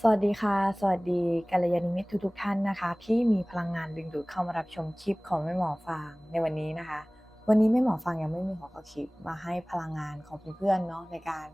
สวัสดีค่ะ สวัสดีกัลยาณมิตรทุกๆท่านนะคะ ที่มีพลังงานดึงดูดเข้ามารับชมคลิปของแม่หมอฟางในวันนี้นะคะ วันนี้แม่หมอฟางยังไม่มีหัวข้อคลิปมาให้พลังงานของเพื่อนๆเนาะในการ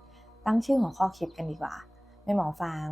ตั้งชื่อหัวข้อคลิปกันดีกว่าแม่หมอฟาง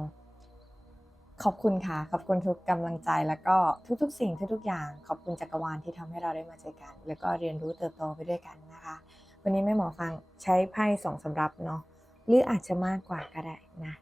ขอบคุณค่ะขอบคุณทุกกำลังใจแล้วก็ทุกๆ สิ่งทุกๆอย่าง ขอบคุณจักรวาลที่ทำให้เราได้มาเจอกัน แล้วก็เรียนรู้เติบโตไปด้วยกันนะคะ วันนี้แม่หมอฟางใช้ไพ่สองสำรับเนาะหรืออาจจะมากกว่าก็ได้นะ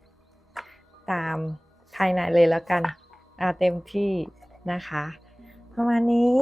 ตามภายในเลยแล้วกันเอาเต็มที่นะคะ ประมาณนี้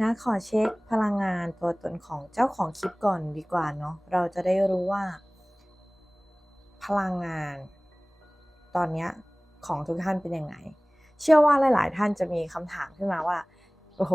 นะขอเช็คพลังงานตัวตนของเจ้าของคลิปก่อนดีกว่าเนาะเราจะได้รู้ว่า พลังงาน ตอนนี้ของทุกท่านเป็นยังไง เชื่อว่าหลาย ๆ ท่านจะมีคำถามขึ้นมาว่าโอ้โห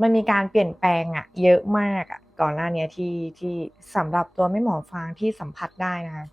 มันมีการเปลี่ยนแปลงอะเยอะมากอะก่อนหน้านี้ที่ที่สำหรับตัวไม่หมอฟางที่สัมผัสได้นะคะ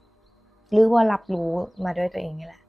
หรือว่ารับรู้มาด้วยตัวเองนี่แหละ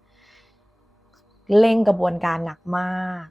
เร่งกระบวนการหนักมาก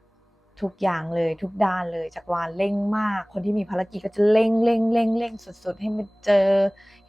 ทุกอย่างเลยทุกด้านเลยจักรวาลเร่งมาก คนที่มีภารกิจก็จะเร่งเร่งเร่งเร่งสุด ๆ ให้มันเจอ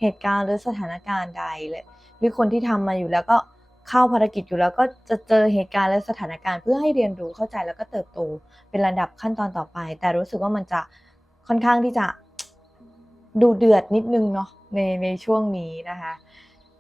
เหตุการณ์หรือสถานการณ์ใดเลยหรือคนที่ทำมาอยู่แล้วก็เข้าภารกิจอยู่แล้วก็จะเจอเหตุการณ์และสถานการณ์เพื่อให้เรียนรู้เข้าใจแล้วก็เติบโตเป็นระดับขั้นตอนต่อไป แต่รู้สึกว่ามันจะค่อนข้างที่จะดูเดือดนิดนึงเนาะในในช่วงนี้นะคะ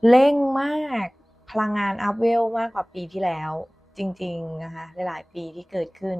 เร่งมากพลังงานอัพเวลมากกว่าปีที่แล้ว จริงๆนะคะหลายๆปีที่เกิดขึ้น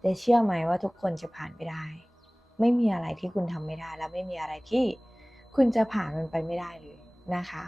แต่เชื่อไหมว่าทุกคนจะผ่านไปได้ ไม่มีอะไรที่คุณทำไม่ได้ และไม่มีอะไรที่คุณจะผ่านมันไปไม่ได้เลยนะคะ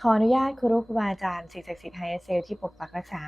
ขออนุญาตครูครูบาอาจารย์สิ่งศักดิ์สิทธิ์ไฮเอเซลที่ปกปักรักษา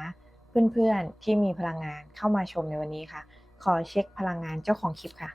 เพื่อนๆที่มีพลังงานเข้ามาชมในวันนี้ค่ะ ขอเช็คพลังงานเจ้าของคลิปค่ะ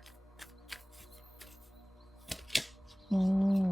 อืม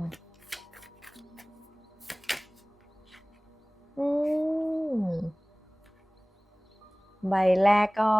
ใบแรกก็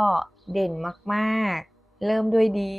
เด่นมาก ๆ เริ่มด้วยดี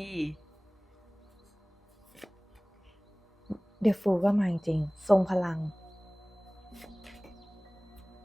เดฟูก็มาจริง ทรงพลัง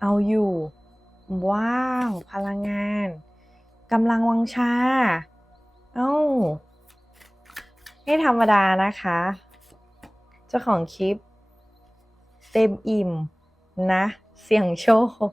เอาอยู่ ว้าว พลังงานกำลังวังชา เอ้าไม่ธรรมดานะคะ เจ้าของคลิป เต็มอิ่มนะ เสี่ยงโชค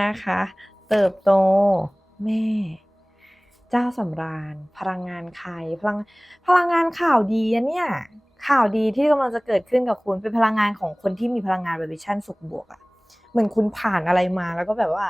นะคะ เติบโต แม่ เจ้าสำราญ พลังงานใครพลังพลังงานข่าวดีอะเนี่ย ข่าวดีที่กำลังจะเกิดขึ้นกับคุณเป็นพลังงานของคนที่มีพลังงานเวอร์ชันสุขบวกอะเหมือนคุณผ่านอะไรมาแล้วก็แบบว่า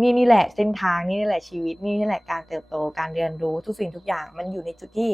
นี่นี่แหละเส้นทางนี่นี่แหละชีวิตนี่นี่แหละการเติบโตการเรียนรู้ทุกสิ่งทุกอย่าง มันอยู่ในจุดที่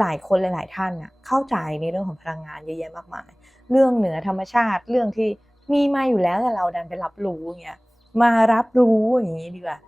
หลายๆคนหลาย ๆ ท่านน่ะเข้าใจในเรื่องของพลังงานเยอะแยะมากมาย เรื่องเหนือธรรมชาติเรื่องที่มีมาอยู่แล้วแต่เราดันไปรับรู้เงี้ย มารับรู้อย่างนี้ดีกว่า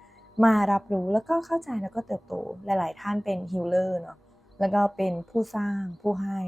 มารับรู้แล้วก็เข้าใจแล้วก็เติบโตหลาย ๆ ท่านเป็นฮิลเลอร์เนาะแล้วก็เป็นผู้สร้างผู้ให้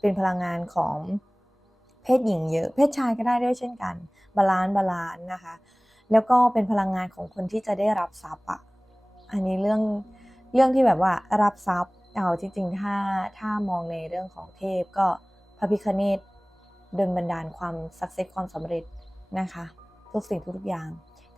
เป็นพลังงานของเพศหญิงเยอะ เพศชายก็ได้ด้วยเช่นกัน บาลานซ์บาลานซ์นะคะ แล้วก็เป็นพลังงานของคนที่จะได้รับทรัพย์อะอันนี้เรื่องเรื่องที่แบบว่ารับทรัพย์เอาจริงๆถ้าถ้ามองในเรื่องของเทพก็พระพิคเนตเดินบันดาลความสักเซสความสำเร็จนะคะ ทุกสิ่งทุกอย่าง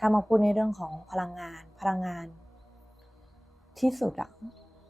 ถ้ามาพูดในเรื่องของพลังงานพลังงาน ที่สุดอะ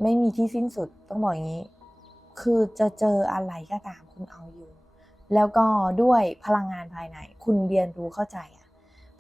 ไม่มีที่สิ้นสุดต้องบอกอย่างนี้ คือจะเจออะไรก็ตามคุณเอาอยู่ แล้วก็ด้วยพลังงานภายใน คุณเรียนรู้เข้าใจอะ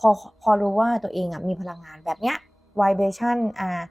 พอพอรู้ว่าตัวเองอะมีพลังงานแบบเนี้ย vibration อ่า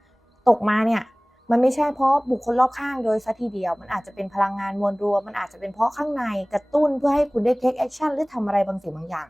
ตกมาเนี่ยมันไม่ใช่เพราะบุคคลรอบข้างโดยซะทีเดียว มันอาจจะเป็นพลังงานมวลรวม มันอาจจะเป็นเพราะข้างในกระตุ้นเพื่อให้คุณได้ take action หรือทำอะไรบางสิ่งบางอย่าง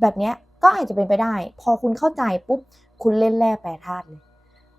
แบบเนี้ยก็อาจจะเป็นไปได้ พอคุณเข้าใจปุ๊บ คุณเล่นแร่แปรธาตุเลย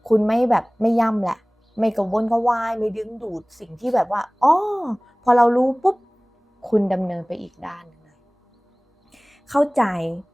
คุณไม่แบบไม่ย่ำแหละ ไม่กระวนกระวาย ไม่ดึงดูดสิ่งที่แบบว่าอ๋อพอเรารู้ปุ๊บ คุณดำเนินไปอีกด้านหนึงเลยเข้าใจ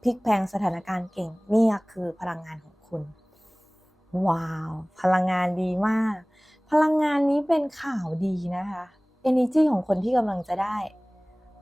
พลิกแพลงสถานการณ์เก่งเนี่ยคือพลังงานของคุณ ว้าว พลังงานดีมาก พลังงานนี้เป็นข่าวดีนะคะ energy ของคนที่กำลังจะได้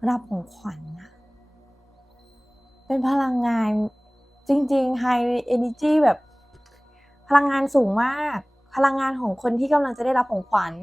รับของขวัญนะ เป็นพลังงานจริงๆ high energy แบบ พลังงานสูงมาก พลังงานของคนที่กำลังจะได้รับของขวัญ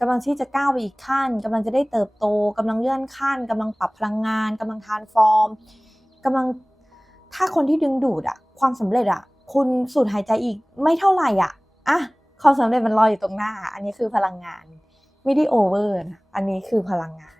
กำลังที่จะก้าวไปอีกขั้นกำลังจะได้เติบโตกำลังเลื่อนขั้นกำลังปรับพลังงานกำลังทานฟอร์มกำลังถ้าคนที่ดึงดูดอะความสำเร็จอะคุณสูดหายใจอีกไม่เท่าไหร่อะอะความสำเร็จมันรอยอยู่ตรงหน้า อันนี้คือพลังงานไม่ได้โอเวอร์นะอันนี้คือพลังงาน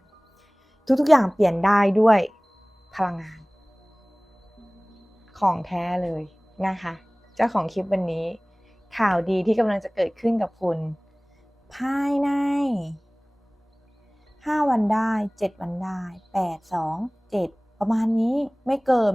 ทุกๆอย่างเปลี่ยนได้ด้วยพลังงาน ของแท้เลยนะคะ เจ้าของคลิปวันนี้ ข่าวดีที่กำลังจะเกิดขึ้นกับคุณ ภายในห้าวันได้เจ็ดวันได้แปดสองเจ็ดประมาณนี้ไม่เกิน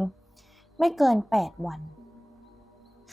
ไม่เกินแปดวัน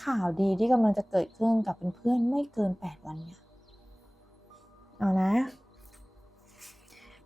ข่าวดีที่กำลังจะเกิดขึ้นกับเพื่อนๆไม่เกินแปดวันเนี่ยเอานะ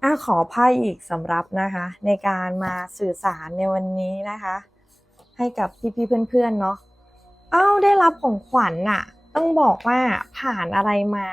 อะขอไพ่อีกสำหรับนะคะ ในการมาสื่อสารในวันนี้นะคะ ให้กับพี่ๆเพื่อนๆเนาะเอ้าได้รับของขวัญน่ะ ต้องบอกว่าผ่านอะไรมา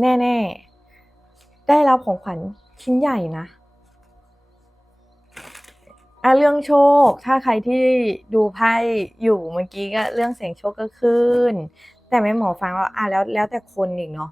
แน่ๆ ได้รับของขวัญชิ้นใหญ่นะอะเรื่องโชค ถ้าใครที่ดูไพ่อยู่เมื่อกี้ก็เรื่องเสียงโชคก็ขึ้น แต่ไม่หมอฟังว่าอะแล้วแล้วแต่คนอีกเนาะ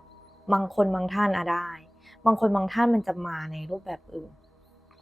บางคนบางท่านอะได้ บางคนบางท่านมันจะมาในรูปแบบอื่น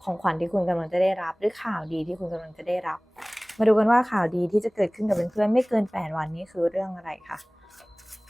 ของขวัญที่คุณกำลังจะได้รับ หรือข่าวดีที่คุณกำลังจะได้รับ มาดูกันว่าข่าวดีที่จะเกิดขึ้นกับเพื่อนๆไม่เกินแปดวันนี้คือเรื่องอะไรคะ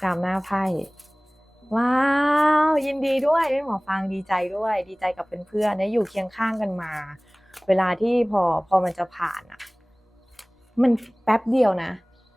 ตามหน้าไพ่ว้าว ยินดีด้วยไม่หมอฟังดีใจด้วย ดีใจกับเพื่อนๆนะอยู่เคียงข้างกันมา เวลาที่พอพอมันจะผ่านอะมันแป๊บเดียวนะ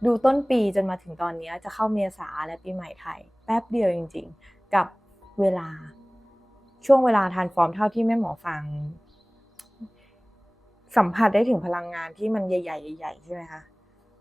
ดูต้นปีจนมาถึงตอนนี้จะเข้าเมษาและปีใหม่ไทย แป๊บเดียวจริง ๆ กับเวลาช่วงเวลาทานฟอร์มเท่าที่แม่หมอฟัง สัมผัสได้ถึงพลังงานที่มันใหญ่ๆใหญ่ๆใช่ไหมคะ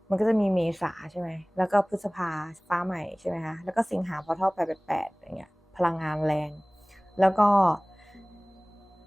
มันก็จะมีเมษาใช่ไหมแล้วก็พฤษภาฟ้าใหม่ใช่ไหมคะแล้วก็สิงหาพอเท่าไปแปดอย่างเงี้ยพลังงานแรง แล้วก็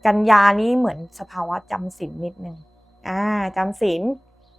กันยานี้เหมือนสภาวะจำศีลนิดนึงอ่าจำศีล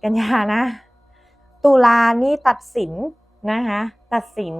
กันยานะ ตุลานี่ตัดสินนะคะตัดสิน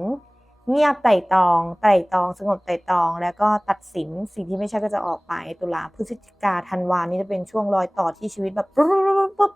เงียบไต่ตอง ไต่ตอง สงบไต่ตอง แล้วก็ตัดสินสิ่งที่ไม่ใช่ก็จะออกไป ตุลาพฤศจิกาธันวานี่จะเป็นช่วงรอยต่อที่ชีวิตแบบปุ๊บปุ๊บ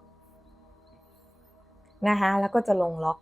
นะคะแล้วก็จะลงล็อก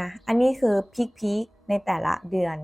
นะอันนี้คือพีคพีคในแต่ละเดือน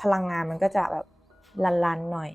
พลังงานมันก็จะแบบลันๆหน่อย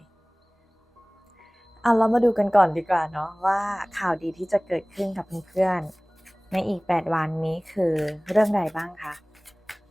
เอาเรามาดูกันก่อนดีกว่าเนาะว่าข่าวดีที่จะเกิดขึ้นกับเพื่อนๆในอีก 8 วันนี้คือเรื่องใดบ้างคะ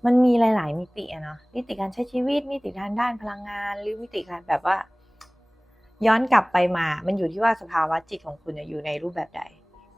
มันมีหลาย ๆ มิติอะเนาะมิติการใช้ชีวิตมิติทางด้านพลังงาน หรือมิติการแบบว่า ย้อนกลับไปมา มันอยู่ที่ว่าสภาวะจิตของคุณอยู่ในรูปแบบใด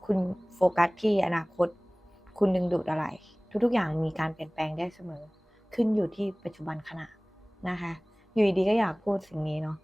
คุณโฟกัสที่อนาคต คุณดึงดูดอะไร ทุก ๆ อย่างมีการเปลี่ยนแปลงได้เสมอ ขึ้นอยู่ที่ปัจจุบันขณะนะคะ อยู่ดีๆก็อยากพูดสิ่งนี้เนาะ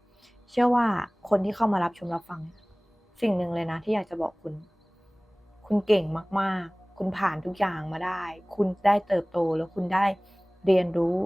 เชื่อว่าคนที่เข้ามารับชมรับฟัง สิ่งหนึ่งเลยนะ ที่อยากจะบอกคุณ คุณเก่งมาก ๆ คุณผ่านทุกอย่างมาได้ คุณได้เติบโตแล้วคุณได้เรียนรู้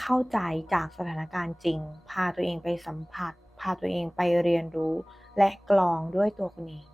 เข้าใจจากสถานการณ์จริง พาตัวเองไปสัมผัส พาตัวเองไปเรียนรู้ และกลองด้วยตัวคุณเอง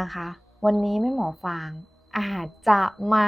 นะคะ วันนี้ไม่หมอฟางอาจจะมา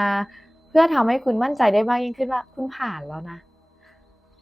เพื่อทำให้คุณมั่นใจได้มากยิ่งขึ้นว่าคุณผ่านแล้วนะ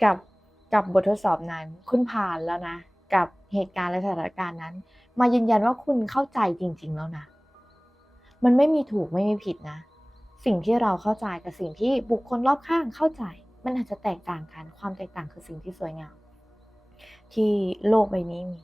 กับกับบททดสอบนั้น คุณผ่านแล้วนะ กับเหตุการณ์และสถานการณ์นั้น มายืนยันว่าคุณเข้าใจจริง ๆ แล้วนะ มันไม่มีถูกไม่มีผิดนะ สิ่งที่เราเข้าใจกับสิ่งที่บุคคลรอบข้างเข้าใจ มันอาจจะแตกต่างกัน ความแตกต่างคือสิ่งที่สวยงามที่โลกใบนี้มี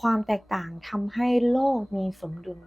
ความแตกต่างทำให้โลกมีสมดุล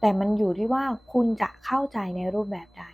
แต่มันอยู่ที่ว่าคุณจะเข้าใจในรูปแบบใด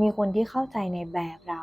มีคนที่เข้าใจในแบบเรา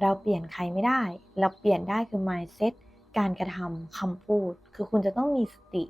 เราเปลี่ยนใครไม่ได้ เราเปลี่ยนได้คือ mindset การกระทำคำพูด คือคุณจะต้องมีสติ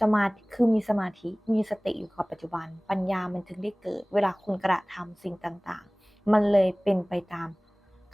สมาธิคือมีสมาธิมีสติอยู่กับปัจจุบัน ปัญญามันถึงได้เกิด เวลาคุณกระทำสิ่งต่างๆ มันเลยเป็นไปตาม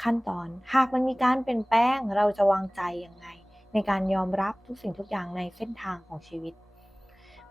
ขั้นตอน หากมันมีการเปลี่ยนแปลงเราจะวางใจยังไง ในการยอมรับทุกสิ่งทุกอย่างในเส้นทางของชีวิต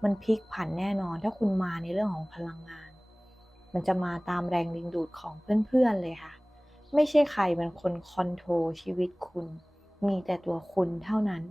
มันพลิกผันแน่นอน ถ้าคุณมาในเรื่องของพลังงาน มันจะมาตามแรงดึงดูดของเพื่อนๆเลยค่ะ ไม่ใช่ใครเป็นคนคอนโทรลชีวิตคุณ มีแต่ตัวคุณเท่านั้น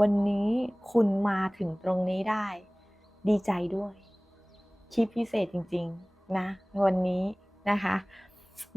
วันนี้คุณมาถึงตรงนี้ได้ ดีใจด้วย คลิปพิเศษจริง ๆ นะ วันนี้นะคะ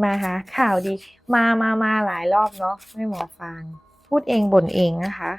มาหาข่าวดี มามามาหลายรอบเนาะไม่หมอฟังพูดเองบ่นเองนะคะ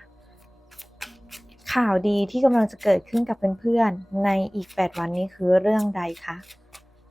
ข่าวดีที่กำลังจะเกิดขึ้นกับเพื่อนๆในอีก 8 วันนี้คือเรื่องใดคะ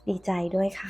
ดีใจด้วยค่ะ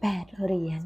แปดเหรียญ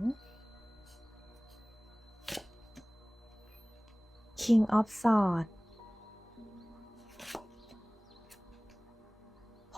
King of Swords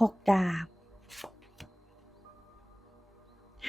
หกดาบ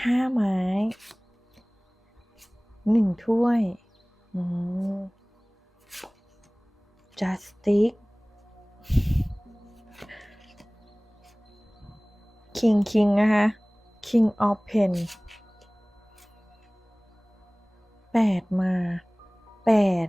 ห้าไม้หนึ่งถ้วยอืม Justice King King นะคะ King of Pen แปดมาแปด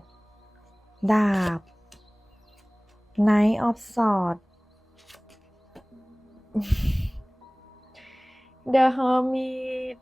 ดาบ Knight of Sword The Hermit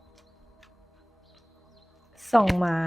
สองไม้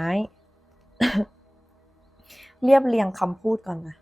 เรียบเรียงคำพูดก่อนนะ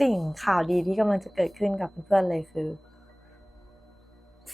สิ่งข่าวดีที่กำลังจะเกิดขึ้นกับเพื่อนๆเลยคือ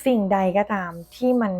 สิ่งใดก็ตามที่มัน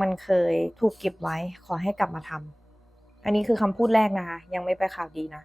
มันเคยถูกเก็บไว้ ขอให้กลับมาทำอันนี้คือคำพูดแรกนะคะ ยังไม่ไปข่าวดีนะ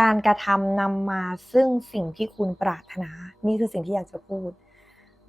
การกระทำนำมาซึ่งสิ่งที่คุณปรารถนา นี่คือสิ่งที่อยากจะพูด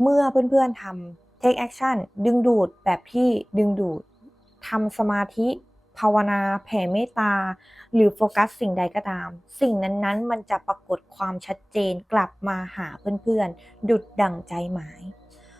เมื่อเพื่อนๆทำ take action ดึงดูดแบบที่ดึงดูดทำสมาธิ ภาวนาแผ่เมตตา หรือโฟกัสสิ่งใดก็ตาม สิ่งนั้นๆ มันจะปรากฏความชัดเจนกลับมาหาเพื่อนๆ ดุดดั่งใจหมาย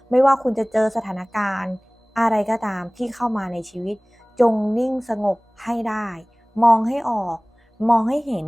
ไม่ว่าคุณจะเจอสถานการณ์ อะไรก็ตามที่เข้ามาในชีวิต จงนิ่งสงบให้ได้ มองให้ออก มองให้เห็น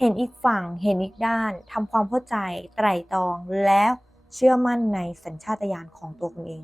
เห็นอีกฝั่ง เห็นอีกด้านทำความเข้าใจ ไตร่ตรอง แล้วเชื่อมั่นในสัญชาตญาณของตัวคุณเอง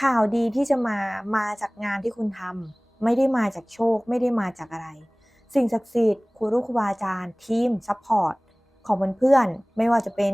ข่าวดีที่จะมา มาจากงานที่คุณทำ ไม่ได้มาจากโชค ไม่ได้มาจากอะไร สิ่งศักดิ์สิทธิ์ครูรูครูบาอาจารย์ทีมซัพพอร์ตของเพื่อนๆไม่ว่าจะเป็น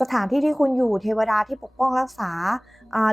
สถานที่ที่คุณอยู่เทวดาที่ปกป้องรักษา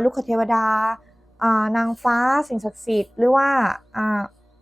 ลูกขเทวดานางฟ้าสิ่งศักดิ์สิทธิ์หรือว่า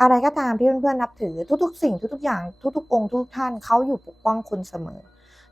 อะไรก็ตามที่เพื่อนๆนับถือทุกๆ สิ่งทุกๆอย่างทุกๆองค์ทุกๆท่านเขาอยู่ปกป้องคุณเสมอ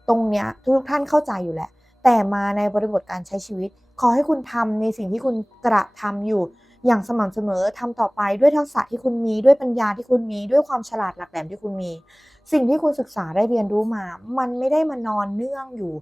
ตรงเนี้ยทุกๆท่านเข้าใจอยู่แหละ แต่มาในบริบทการใช้ชีวิต ขอให้คุณทำในสิ่งที่คุณกระทำอยู่ อย่างสม่ำเสมอทำต่อไปด้วยทักษะที่คุณมีด้วยปัญญาที่คุณมีด้วยความฉลาดหลักแหลมที่คุณมี สิ่งที่คุณศึกษาได้เรียนรู้มา มันไม่ได้มานอนเนื่องอยู่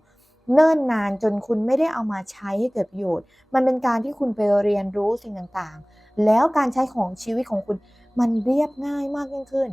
เนิ่นนานจนคุณไม่ได้เอามาใช้ให้เกิดประโยชน์ มันเป็นการที่คุณไปเรียนรู้สิ่งต่างๆ แล้วการใช้ของชีวิตของคุณมันเรียบง่ายมากยิ่งขึ้น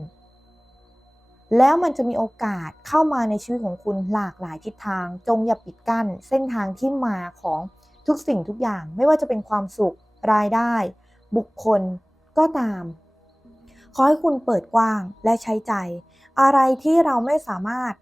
แล้วมันจะมีโอกาสเข้ามาในชีวิตของคุณหลากหลายทิศทาง จงอย่าปิดกั้นเส้นทางที่มาของทุกสิ่งทุกอย่าง ไม่ว่าจะเป็นความสุขรายได้ บุคคลก็ตาม ขอให้คุณเปิดกว้างและใช้ใจ อะไรที่เราไม่สามารถ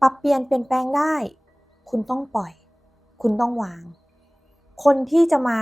ปรับเปลี่ยนเปลี่ยนแปลงได้ คุณต้องปล่อย คุณต้องวาง คนที่จะมา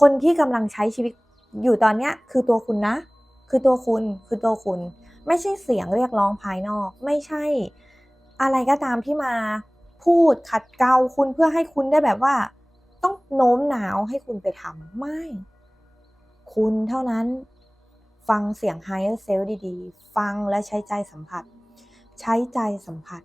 คนที่กำลังใช้ชีวิตอยู่ตอนนี้คือตัวคุณนะ คือตัวคุณ คือตัวคุณ ไม่ใช่เสียงเรียกร้องภายนอก ไม่ใช่ อะไรก็ตามที่มาพูดขัดเกลาคุณเพื่อให้คุณได้แบบว่า ต้องโน้มน้าวให้คุณไปทำไม่ คุณเท่านั้น ฟังเสียง higher self ดีๆ ฟังและใช้ใจสัมผัส ใช้ใจสัมผัส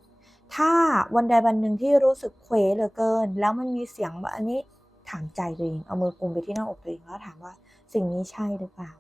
ถ้าวันใดวันหนึ่งที่รู้สึกเควเหลือเกิน แล้วมันมีเสียงแบบอันนี้ถามใจตัวเองเอามือกุมไปที่หน้าอกตัวเองแล้วถามว่าสิ่งนี้ใช่หรือเปล่า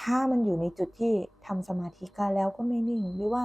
ถ้ามันอยู่ในจุดที่ทำสมาธิกันแล้วก็ไม่นิ่งหรือว่า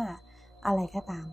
อะไรก็ตาม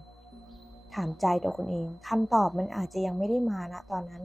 ถามใจตัวคุณเองคำตอบมันอาจจะยังไม่ได้มาณตอนนั้น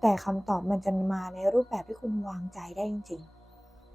แต่คำตอบมันจะมาในรูปแบบที่คุณวางใจได้จริงๆ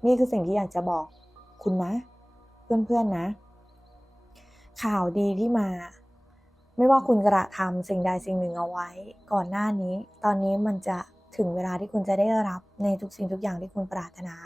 นี่คือสิ่งที่อยากจะบอกคุณนะ เพื่อนๆนะ ข่าวดีที่มา ไม่ว่าคุณกระทำสิ่งใดสิ่งหนึ่งเอาไว้ ก่อนหน้านี้ ตอนนี้มันจะถึงเวลาที่คุณจะได้รับในทุกสิ่งทุกอย่างที่คุณปรารถนา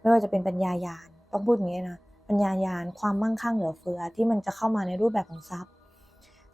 ไม่ว่าจะเป็นปัญญายาณต้องพูดอย่างนี้นะปัญญายาณความมั่งคั่งเหลือเฟือที่มันจะเข้ามาในรูปแบบของทรัพย์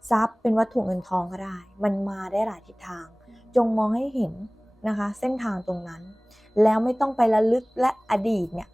ทรัพย์เป็นวัตถุเงินทองก็ได้ มันมาได้หลายทิศทาง จงมองให้เห็นนะคะ เส้นทางตรงนั้น แล้วไม่ต้องไประลึกและอดีตเนี่ย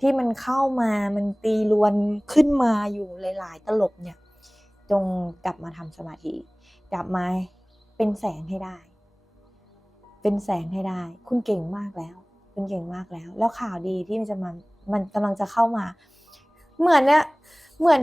ที่มันเข้ามามันตีรวนขึ้นมาอยู่หลาย ๆ ตลบเนี่ย จงกลับมาทำสมาธิกลับมาเป็นแสงให้ได้ เป็นแสงให้ได้ คุณเก่งมากแล้ว คุณเก่งมากแล้ว แล้วข่าวดีที่มันจะมามันกำลังจะเข้ามา เหมือนเนี่ยเหมือน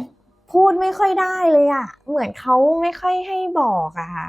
พูดไม่ค่อยได้เลยอะเหมือนเขาไม่ค่อยให้บอกอะค่ะ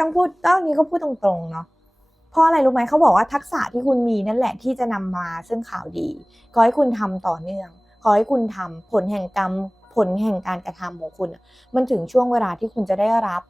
ต้องพูดตอนนี้ก็พูดตรงๆเนาะ เพราะอะไรรู้ไหมเขาบอกว่าทักษะที่คุณมีนั่นแหละที่จะนำมาซึ่งข่าวดีขอให้คุณทำต่อเนื่องขอให้คุณทำผลแห่งกรรมผลแห่งการกระทำของคุณ มันถึงช่วงเวลาที่คุณจะได้รับ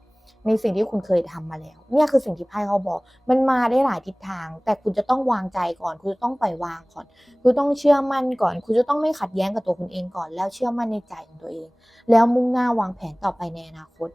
ในสิ่งที่คุณเคยทำมาแล้ว เนี่ยคือสิ่งที่ไพ่เขาบอก มันมาได้หลายทิศทาง แต่คุณจะต้องวางใจก่อน คุณจะต้องปล่อยวางก่อน คุณต้องเชื่อมั่นก่อน คุณจะต้องไม่ขัดแย้งกับตัวคุณเองก่อน แล้วเชื่อมั่นในใจของตัวเอง แล้วมุ่งหน้าวางแผนต่อไปในอนาคต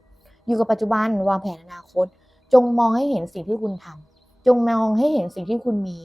อยู่กับปัจจุบันวางแผนอนาคต จงมองให้เห็นสิ่งที่คุณทำ จงมองให้เห็นสิ่งที่คุณมี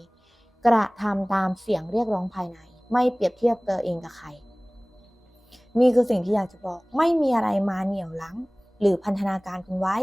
กระทำตามเสียงเรียกร้องภายใน ไม่เปรียบเทียบตัวเองกับใคร นี่คือสิ่งที่อยากจะบอก ไม่มีอะไรมาเหนี่ยวลังหรือพันธนาการคุณไว้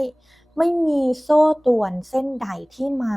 ไม่มีโซ่ตรวนเส้นใดที่มา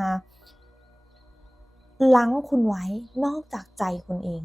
ลังคุณไว้นอกจากใจคุณเอง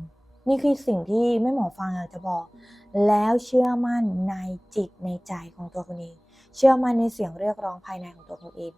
นี่คือสิ่งที่แม่หมอฟังอยากจะบอก แล้วเชื่อมั่นในจิตในใจของตัวคุณเอง เชื่อมั่นในเสียงเรียกร้องภายในของตัวคุณเอง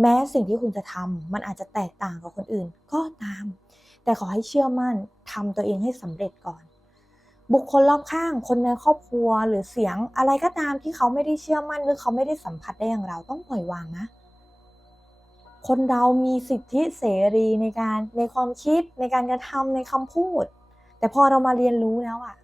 แม้สิ่งที่คุณจะทำมันอาจจะแตกต่างกับคนอื่นก็ตาม แต่ขอให้เชื่อมั่นทำตัวเองให้สำเร็จก่อน บุคคลรอบข้างคนในครอบครัวหรือเสียงอะไรก็ตามที่เขาไม่ได้เชื่อมั่นหรือเขาไม่ได้สัมผัสได้อย่างเราต้องปล่อยวางนะ คนเรามีสิทธิเสรีในการในความคิดในการกระทำในคำพูด แต่พอเรามาเรียนรู้แล้วอะ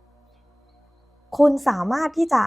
คุณสามารถที่จะ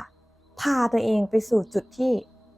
พาตัวเองไปสู่จุดที่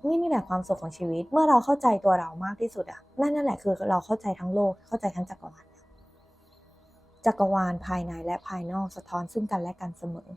นี่นี่แหละความสุขของชีวิต เมื่อเราเข้าใจตัวเรามากที่สุดอะนั่นนั่นแหละคือเราเข้าใจทั้งโลก เข้าใจทั้งจักรวาลจักรวาลภายในและภายนอกสะท้อนซึ่งกันและกันเสมอ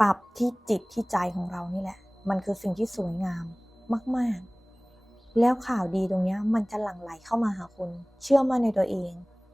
ปรับที่จิตที่ใจของเรานี่แหละ มันคือสิ่งที่สวยงามมาก ๆ แล้วข่าวดีตรงนี้มันจะหลั่งไหลเข้ามาหาคุณ เชื่อมั่นในตัวเอง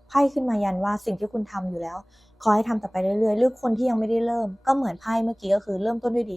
ไพ่ขึ้นมายันว่าสิ่งที่คุณทำอยู่แล้ว ขอให้ทำต่อไปเรื่อยๆหรือคนที่ยังไม่ได้เริ่ม ก็เหมือนไพ่เมื่อกี้ก็คือเริ่มต้นด้วยดี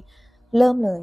เริ่มเลย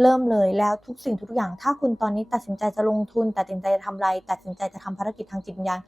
เริ่มเลยแล้วทุกสิ่งทุกอย่าง ถ้าคุณตอนนี้ตัดสินใจจะลงทุน ตัดสินใจจะทำอะไร ตัดสินใจจะทำภารกิจทางจิตวิญญาณ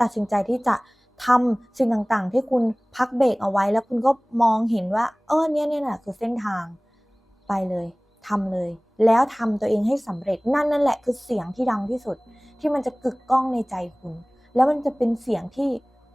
ตัดสินใจที่จะทำสิ่งต่างๆ ที่คุณพักเบรกเอาไว้ แล้วคุณก็มองเห็นว่า เออเนี่ยเนี่ยแหละคือเส้นทางไปเลยทำเลย แล้วทำตัวเองให้สำเร็จนั่นนั่นแหละคือเสียงที่ดังที่สุด ที่มันจะกึกก้องในใจคุณ แล้วมันจะเป็นเสียงที่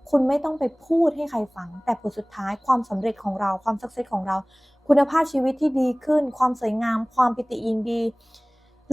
คุณไม่ต้องไปพูดให้ใครฟัง แต่ผลสุดท้ายความสำเร็จของเราความสักเซสของเรา คุณภาพชีวิตที่ดีขึ้น ความสวยงาม ความปิติยินดี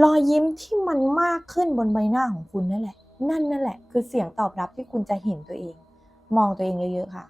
รอยยิ้มที่มันมากขึ้นบนใบหน้าของคุณนั่นแหละ นั่นนั่นแหละ คือเสียงตอบรับที่คุณจะเห็นตัวเอง มองตัวเองเยอะๆค่ะ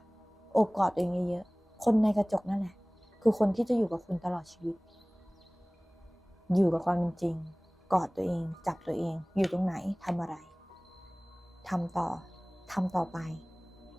โอบกอดตัวเองเยอะๆ คนในกระจกนั่นแหละ คือคนที่จะอยู่กับคุณตลอดชีวิต อยู่กับความเป็นจริง กอดตัวเอง จับตัวเอง อยู่ตรงไหนทำอะไรทำต่อทำต่อไป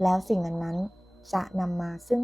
แล้วสิ่งนั้นๆจะนำมาซึ่ง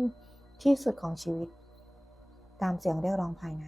ที่สุดของชีวิต ตามเสียงเรียกร้องภายใน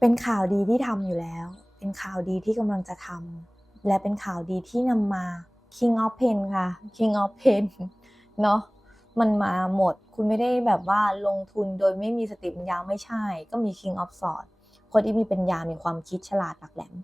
เป็นข่าวดีที่ทำอยู่แล้ว เป็นข่าวดีที่กำลังจะทำและเป็นข่าวดีที่นำมา King of Pen ค่ะ King of Pen เนาะมันมาหมด คุณไม่ได้แบบว่าลงทุนโดยไม่มีสติปัญญาไม่ใช่ ก็มี King of Sword คนที่มีปัญญา มีความคิดฉลาดหลักแหลม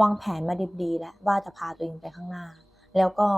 วางแผนมาดีดีแล้วว่าจะพาตัวเองไปข้างหน้า แล้วก็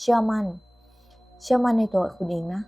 เชื่อมั่น เชื่อมั่นในตัวคุณเองนะ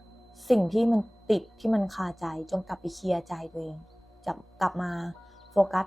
สิ่งที่มันติดที่มันคาใจจงกลับไปเคลียร์ใจตัวเองจะกลับมาโฟกัส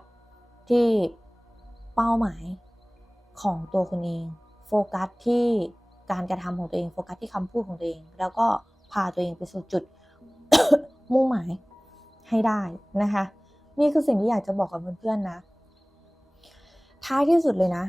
ที่เป้าหมายของตัวคุณเอง โฟกัสที่การกระทำของตัวเองโฟกัสที่คำพูดของตัวเอง แล้วก็พาตัวเองไปสู่จุดมุ่งหมายให้ได้นะคะ นี่คือสิ่งที่อยากจะบอกกับเพื่อนๆนะ ท้ายที่สุดเลยนะ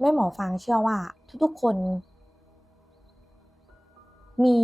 แม่หมอฟังเชื่อว่าทุกๆคน มี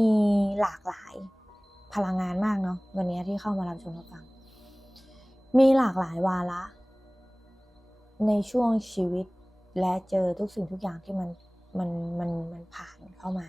หลากหลายพลังงานมากเนาะวันนี้ที่เข้ามารับชมรับฟัง มีหลากหลายวาระ ในช่วงชีวิตและเจอทุกสิ่งทุกอย่างที่มันมันมันมันผ่านเข้ามา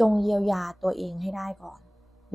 จงเยียวยาตัวเองให้ได้ก่อน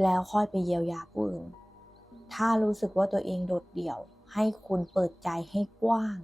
แล้วค่อยไปเยียวยาผู้อื่น ถ้ารู้สึกว่าตัวเองโดดเดี่ยว ให้คุณเปิดใจให้กว้าง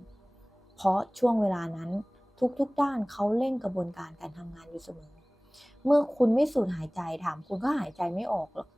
เพราะช่วงเวลานั้นทุกๆด้านเขาเร่งกระบวนการการทำงานอยู่เสมอ เมื่อคุณไม่สูดหายใจถาม คุณก็หายใจไม่ออกหรอก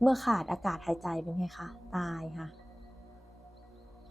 เมื่อขาดอากาศหายใจเป็นไงคะ ตายค่ะ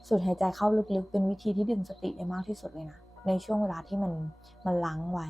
สูดหายใจเข้าลึกๆ เป็นวิธีที่ดึงสติได้มากที่สุดเลยนะ ในช่วงเวลาที่มันมันล้างไว้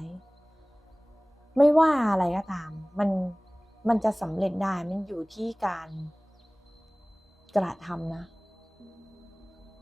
ไม่ว่าอะไรก็ตาม มันมันจะสำเร็จได้ มันอยู่ที่การกระทำนะ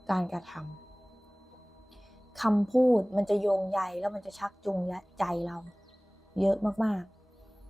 การกระทำ คำพูดมันจะโยงใยแล้วมันจะชักจูงใจเรา เยอะมาก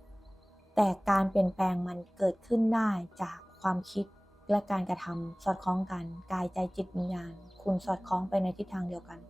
ๆ แต่การเปลี่ยนแปลงมันเกิดขึ้นได้จากความคิดและการกระทำสอดคล้องกัน กายใจจิตวิญญาณ คุณสอดคล้องไปในทิศทางเดียวกัน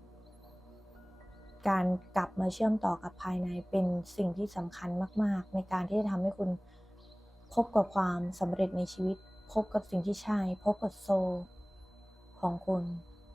การกลับมาเชื่อมต่อกับภายในเป็นสิ่งที่สำคัญมาก ๆ ในการที่จะทำให้คุณพบกับความสำเร็จในชีวิต พบกับสิ่งที่ใช่ พบกับโซ ของคุณ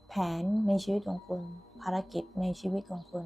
แผนในชีวิตของคุณ ภารกิจในชีวิตของคุณ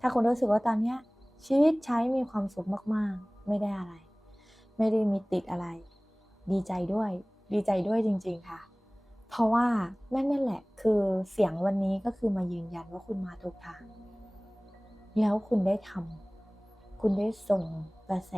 ถ้าคุณรู้สึกว่าตอนนี้ชีวิตใช้มีความสุขมากๆ ไม่ได้อะไร ไม่ได้มีติดอะไร ดีใจด้วย ดีใจด้วยจริง ๆ ค่ะ เพราะว่านั่นนั่นแหละ คือเสียงวันนี้ก็คือมายืนยันว่าคุณมาถูกทางแล้วคุณได้ทคุณได้ส่งกระแส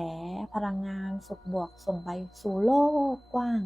พลังงานสุขบวกส่งไปสู่โลกกว้าง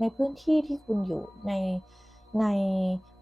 ในพื้นที่ที่คุณอยู่ในใน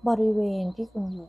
บริเวณที่คุณอยู่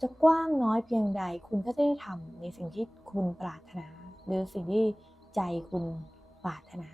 จะกว้างน้อยเพียงใด คุณก็จะได้ทำในสิ่งที่คุณปรารถนา หรือสิ่งที่ใจคุณปรารถนา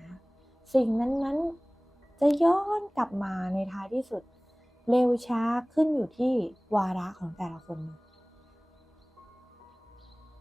สิ่งนั้นๆจะย้อนกลับมาในท้ายที่สุด เร็วช้าขึ้นอยู่ที่วาระของแต่ละคน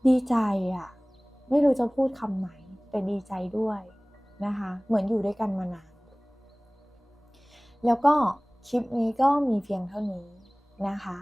ดีใจอะ ไม่รู้จะพูดคำไหน แต่ดีใจด้วยนะคะ เหมือนอยู่ด้วยกันมานานแล้วก็คลิปนี้ก็มีเพียงเท่านี้นะคะ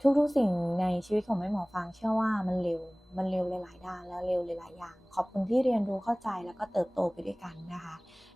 ทุกๆสิ่งในชีวิตของแม่หมอฟางเชื่อว่ามันเร็ว มันเร็วหลายๆด้านแล้วเร็วหลายๆอย่าง ขอบคุณที่เรียนรู้เข้าใจแล้วก็เติบโตไปด้วยกันนะคะ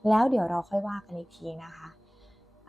แล้วเดี๋ยวเราค่อยว่ากันอีกทีนะคะ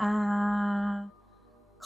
อ่า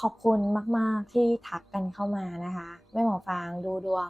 ขอบคุณมาก ๆ ที่ทักกันเข้ามานะคะแม่หมอฟางดูดวง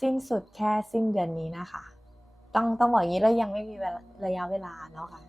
สิ้นสุดแค่สิ้นเดือนนี้นะคะ ต้องต้องบอกอย่างนี้แล้วยังไม่มีระยะเวลาเนาะค่ะ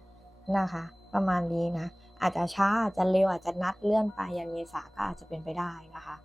นะคะ ประมาณนี้นะ อาจจะช้าอาจจะเร็วอาจจะนัดเลื่อนไปยันเมษาก็อาจจะเป็นไปได้นะคะ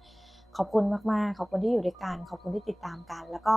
ขอบคุณมากๆ ขอบคุณที่อยู่ด้วยกัน ขอบคุณที่ติดตามกัน แล้วก็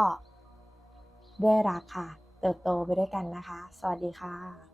ด้วยรักค่ะ เติบโตไปด้วยกันนะคะ สวัสดีค่ะ